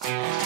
Bye.